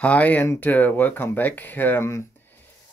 Hi and uh, welcome back. Um,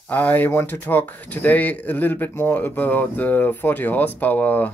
I want to talk today a little bit more about the 40 horsepower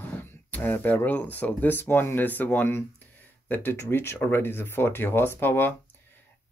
uh, barrel. So this one is the one that did reach already the 40 horsepower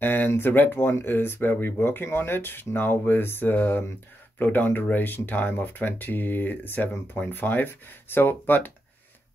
and the red one is where we're working on it now with um, blowdown duration time of 27.5. So but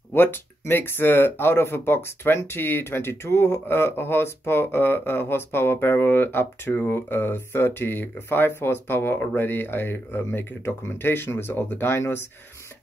what makes a out of a box 20 22 uh, horsepower uh, uh, horsepower barrel up to uh, 35 horsepower. Already i uh, make a documentation with all the dynos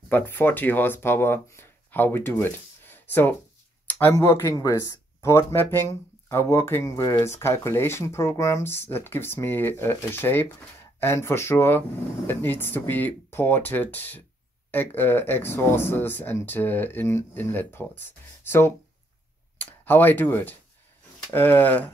but 40 horsepower how we do it. So i'm working with port mapping. I'm working with calculation programs that gives me a, a shape. And for sure it needs to be ported exhausts and uh, in inlet ports. So how I do it? Uh,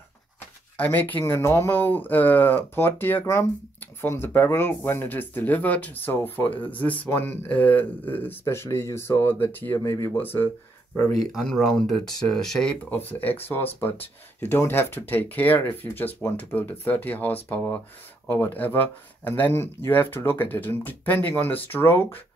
I'm making a normal uh, port diagram from the barrel when it is delivered. So for this one, uh, especially you saw that here maybe was a very unrounded uh, shape of the exhaust, but you don't have to take care if you just want to build a 30 horsepower or whatever. And then you have to look at it. And depending on the stroke,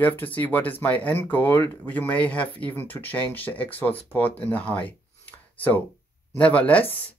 you have to see what is my end goal. You may have even to change the exhaust port in a high. So, nevertheless,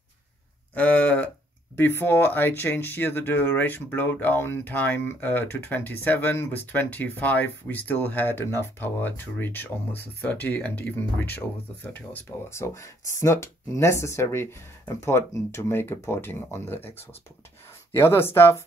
uh, before I changed here the duration blowdown time uh, to 27, with 25 we still had enough power to reach almost the 30 and even reach over the 30 horsepower. So it's not necessary important to make a porting on the exhaust port. The other stuff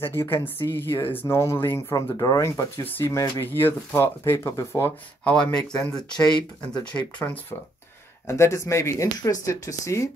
that you can see here is normally from the drawing, but you see maybe here the paper before, how I make then the shape and the shape transfer. And that is maybe interested to see.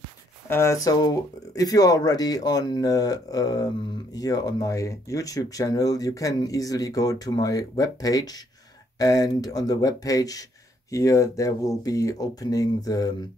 Uh, so if you're already on uh, um, here on my YouTube channel, you can easily go to my web page and on the web page here there will be opening the,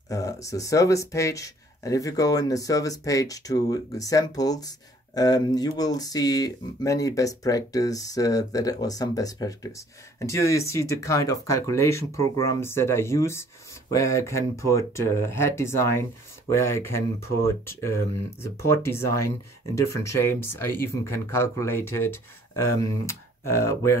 uh, the service page and if you go in the service page to samples um, you will see many best practice uh, that or some best practice. And here you see the kind of calculation programs that I use where I can put uh, head design, where I can put um, the port design in different shapes. I even can calculate it. Um, uh, where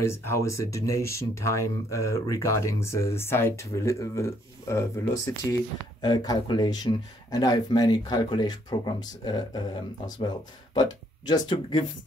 is how is the duration time uh, regarding the site uh, velocity uh, calculation? And I have many calculation programs uh, um, as well. But just to give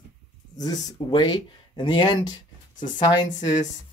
this way in the end the science is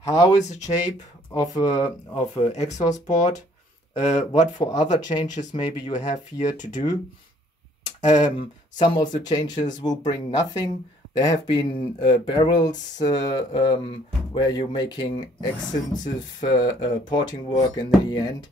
how is the shape of a of a exhaust port? Uh, what for other changes maybe you have here to do? Um, some of the changes will bring nothing there have been uh, barrels uh, um, where you're making extensive uh, porting work and in the end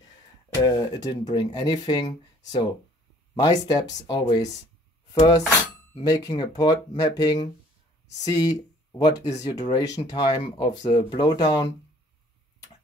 it didn't bring anything. So my steps always first making a port mapping, see what is your duration time of the blowdown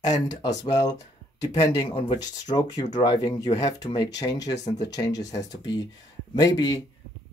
and as well depending on which stroke you're driving you have to make changes and the changes has to be maybe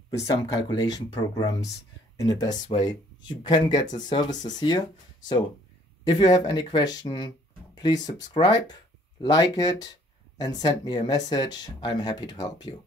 with some calculation programs in the best way. You can get the services here. So if you have any question, please subscribe, like it, and send me a message. I'm happy to help you.